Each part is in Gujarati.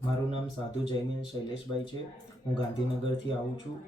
મારું નામ સાધુ જયમીન શૈલેષભાઈ છે. હું ગાંધીનગરથી આવું છું.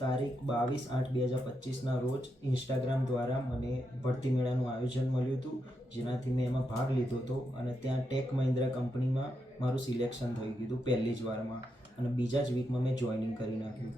તારીખ બાવીસ આઠ બે હજાર પચીસના રોજ ઇન્સ્ટાગ્રામ દ્વારા મને ભરતી મેળાનું આયોજન મળ્યું હતું, જેનાથી મેં એમાં ભાગ લીધો હતો અને ત્યાં ટેક મહિન્દ્રા કંપનીમાં મારું સિલેક્શન થઈ ગયું હતું પહેલી જ વારમાં અને બીજા જ વીકમાં મેં જોઈનિંગ કરી નાખ્યું.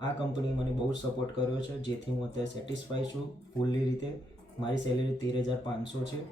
આ કંપનીએ મને બહુ જ સપોર્ટ કર્યો છે, જેથી હું અત્યારે સેટિસ્ફાઈ છું ફૂલ્લી રીતે. મારી સેલેરી તેર હજાર પાંચસો છે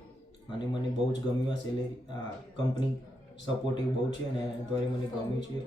અને મને બહુ જ ગમ્યું આ સેલેરી, આ કંપની સપોર્ટિવ બહુ છે અને દ્વારા મને ગમ્યું છે.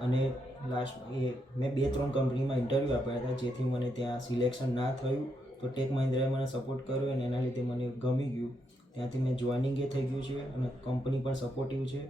અને લાસ્ટ એ મેં બે ત્રણ કંપનીમાં ઇન્ટરવ્યૂ આપ્યા હતા જેથી મને ત્યાં સિલેક્શન ના થયું. તો ટેક મહિન્દ્રાએ મને સપોર્ટ કર્યો અને એના લીધે મને ગમી ગયું. ત્યાંથી મેં જોઈનિંગ એ થઈ ગયું છે અને કંપની પણ સપોર્ટિવ છે.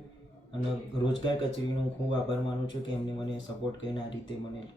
અને રોજગાર કચેરીનો હું ખૂબ આભાર માનું છું કે એમને મને સપોર્ટ કરીને આ રીતે મને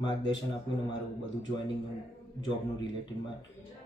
માર્ગદર્શન આપ્યું ને મારું બધું જોઈનિંગનું જોબનું રિલેટેડમાં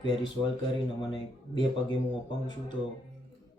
ક્વેરી સોલ્વ કરીને મને બે પગે હું અપાઉં છું. તો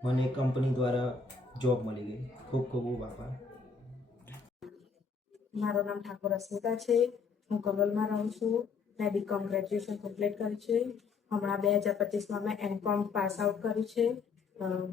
મને કંપની દ્વારા જોબ મળી ગઈ. ખૂબ ખૂબ આભાર. મારું નામ ઠાકોર અસ્મિતા છે. હું કલોલમાં રહું છું. મેં બીકોમ ગ્રેજ્યુએશન કમ્પ્લીટ કર્યું છે. હમણાં બે હજાર પચીસમાં મેં એમ કોમ પાસ આઉટ કર્યું છે.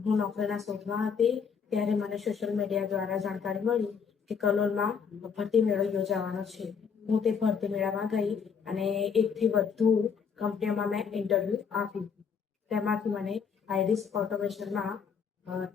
હું નોકરીના શોધમાં હતી. ત્યારે મને સોશિયલ મીડિયા દ્વારા જાણકારી મળી કે કલોલમાં ભરતી મેળો યોજાવાનો છે. હું તે ભરતી મેળામાં ગઈ અને એકથી વધુ કંપનીઓમાં મેં ઇન્ટરવ્યૂ આપ્યું તેમાંથી મને આઈરિસ ઓટોમેશનમાં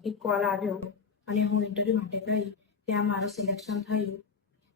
એક કોલ આવ્યો અને હું ઇન્ટરવ્યૂ માટે ગઈ, ત્યાં મારું સિલેક્શન થયું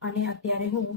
અને અત્યારે હું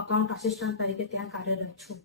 અકાઉન્ટ આસિસ્ટન્ટ તરીકે ત્યાં કાર્યરત છું.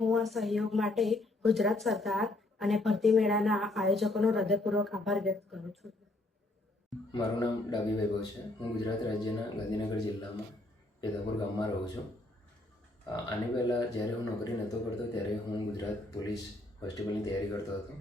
હું આ સહયોગ માટે ગુજરાત સરકાર અને ભરતી મેળાના આયોજકોનો હૃદયપૂર્વક આભાર વ્યક્ત કરું છું. મારું નામ ડાબી વૈભવ છે. હું ગુજરાત રાજ્યના ગાંધીનગર જિલ્લામાં પેદાપુર ગામમાં રહું છું. આની પહેલાં જ્યારે હું નોકરી નહોતો કરતો ત્યારે હું ગુજરાત પોલીસ કોન્સ્ટેબલની તૈયારી કરતો હતો.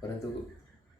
પરંતુ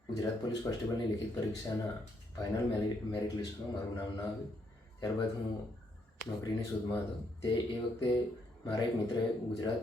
ગુજરાત પોલીસ કોન્સ્ટેબલની લિખિત પરીક્ષાના ફાઇનલ મેરિટ લિસ્ટમાં મારું નામ ના આવ્યું. ત્યારબાદ હું નોકરીની શોધમાં હતો. તે એ વખતે મારા એક મિત્રએ ગુજરાત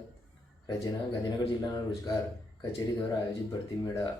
રાજ્યના ગાંધીનગર જિલ્લાના રોજગાર કચેરી દ્વારા આયોજિત ભરતી મેળા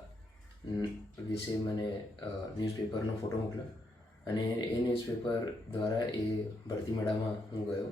વિશે મને ન્યૂઝપેપરનો ફોટો મોકલ્યો અને એ ન્યૂઝપેપર દ્વારા એ ભરતી મેળામાં હું ગયો.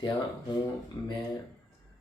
ત્યાં હું, મેં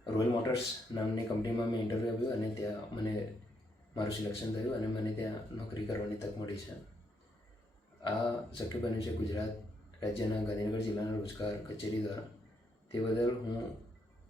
રોયલ મોટર્સ નામની કંપનીમાં મેં ઇન્ટરવ્યૂ આપ્યું અને ત્યાં મને મારું સિલેક્શન થયું અને મને ત્યાં નોકરી કરવાની તક મળી છે. આ શક્ય બન્યું છે ગુજરાત રાજ્યના ગાંધીનગર જિલ્લાના રોજગાર કચેરી દ્વારા. તે બદલ હું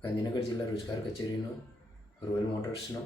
ગાંધીનગર જિલ્લા રોજગાર કચેરીનો રોયલ મોટર્સનો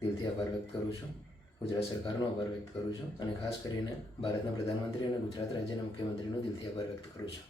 દિલથી આભાર વ્યક્ત કરું છું. ગુજરાત સરકારનો આભાર વ્યક્ત કરું છું અને ખાસ કરીને ભારતના પ્રધાનમંત્રી અને ગુજરાત રાજ્યના મુખ્યમંત્રીનો દિલથી આભાર વ્યક્ત કરું છું.